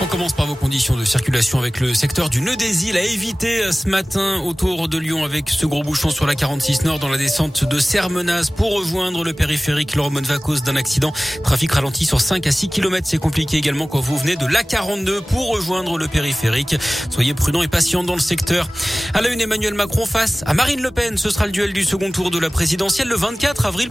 On commence par vos conditions de circulation avec le secteur du Nœud des Îles à éviter euh, ce matin autour de Lyon avec ce gros bouchon sur la 46 Nord dans la descente de Sermenas pour rejoindre le périphérique Lormont va cause d'un accident. Trafic ralenti sur 5 à 6 km. C'est compliqué également quand vous venez de l'A42 pour rejoindre le périphérique. Soyez prudents et patients dans le secteur. À la une, Emmanuel Macron face à Marine Le Pen. Ce sera le duel du second tour de la présidentielle le 24 avril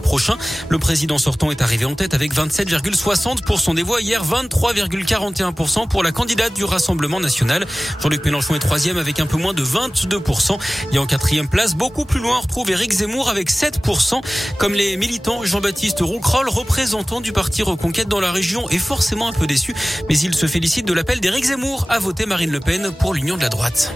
prochain. Le président sortant est arrivé en tête avec 27,60% des voix hier, 23,41% pour pour la candidate du Rassemblement national. Jean-Luc Mélenchon est troisième avec un peu moins de 22%. Et en quatrième place, beaucoup plus loin, on retrouve Éric Zemmour avec 7%. Comme les militants, Jean-Baptiste Roucroll, représentant du parti Reconquête dans la région, est forcément un peu déçu. Mais il se félicite de l'appel d'Éric Zemmour à voter Marine Le Pen pour l'union de la droite.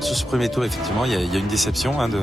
Sur ce premier tour, effectivement, il y y a une déception hein, de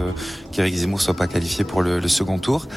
qu'Éric Zemmour soit pas qualifié pour le, le, second tour.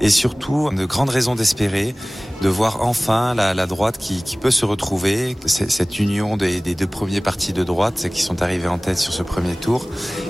Et surtout, de grandes raisons d'espérer de voir enfin la, la droite qui, qui, peut se retrouver, cette union des, des, deux premiers partis de droite qui sont arrivés en tête sur ce premier tour.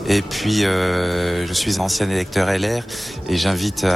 Et puis, euh, je suis ancien électeur LR et j'invite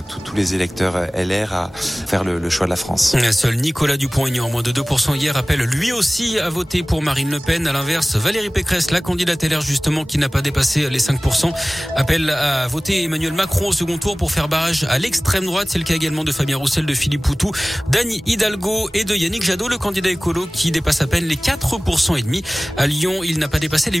tous les électeurs LR à faire le, le, choix de la France. Seul Nicolas Dupont-Aignan, moins de 2% hier, appelle lui aussi à voter pour Marine Le Pen. À l'inverse, Valérie Pécresse, la candidate LR justement qui n'a pas dépassé les 5%, appelle à voter Emmanuel Macron au second tour pour faire barrage à l'extrême droite. C'est le cas également de Fabien Roussel, de Philippe Poutou, d'Annie Hidalgo et de Yannick Jadot, le candidat écolo qui dépasse à peine les 4% et demi. À Lyon, il n'a pas dépassé les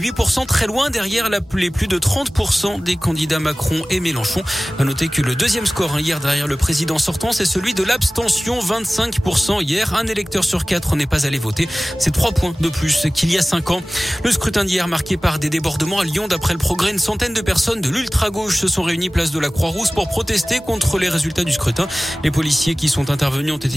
8%, très loin derrière les plus de 30% des candidats Macron et Mélenchon. À noter que le deuxième score hein, hier derrière le président sortant, c'est celui de l'abstention, 25% hier. Un électeur sur quatre n'est pas allé voter. C'est trois points de plus qu'il y a cinq ans. Le scrutin d'hier marqué par des débordements à Lyon. D'après le progrès, une centaine de personnes de l'ultra-gauche se sont réunies place de la Croix-Rousse pour protester contre les résultats du scrutin. Les policiers qui sont intervenus ont été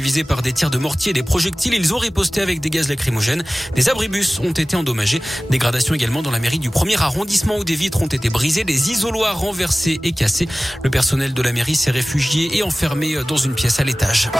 visés par des tirs de mortier et des projectiles. Ils ont riposté avec des gaz lacrymogènes. Des abribus ont été endommagés. Dégradation également dans la mairie du premier arrondissement où des vitres ont été brisées, des isoloirs renversés et cassés. Le personnel de la mairie s'est réfugié et enfermé dans une pièce à l'étage.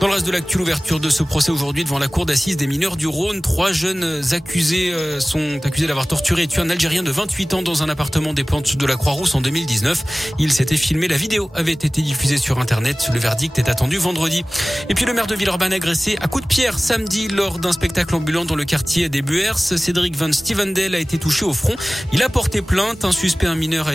Dans le reste de l'actu, l'ouverture de ce procès aujourd'hui devant la cour d'assises des mineurs du Rhône. Trois jeunes accusés euh, sont accusés d'avoir torturé et tué un Algérien de 28 ans dans un appartement des plantes de la Croix-Rousse en 2019. Il s'était filmé. La vidéo avait été diffusée sur Internet. Le verdict est attendu vendredi. Et puis le maire de Villeurbanne agressé à coups de pierre samedi lors d'un spectacle ambulant dans le quartier des Buers. Cédric Van Stevendel a été touché au front. Il a porté plainte. Un suspect, un mineur, a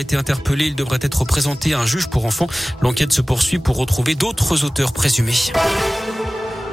été interpellé. Il devrait être présenté à un juge pour enfants. L'enquête se poursuit pour retrouver d'autres auteurs présumés.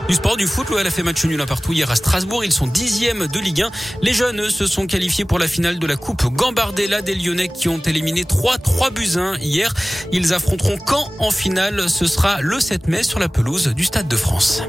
Du sport, du foot, l'OL a fait match nul partout hier à Strasbourg. Ils sont dixièmes de Ligue 1. Les jeunes, se sont qualifiés pour la finale de la Coupe Gambardella des Lyonnais qui ont éliminé 3-3 buts 1 hier. Ils affronteront Caen en finale. Ce sera le 7 mai sur la pelouse du Stade de France.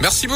Merci beaucoup.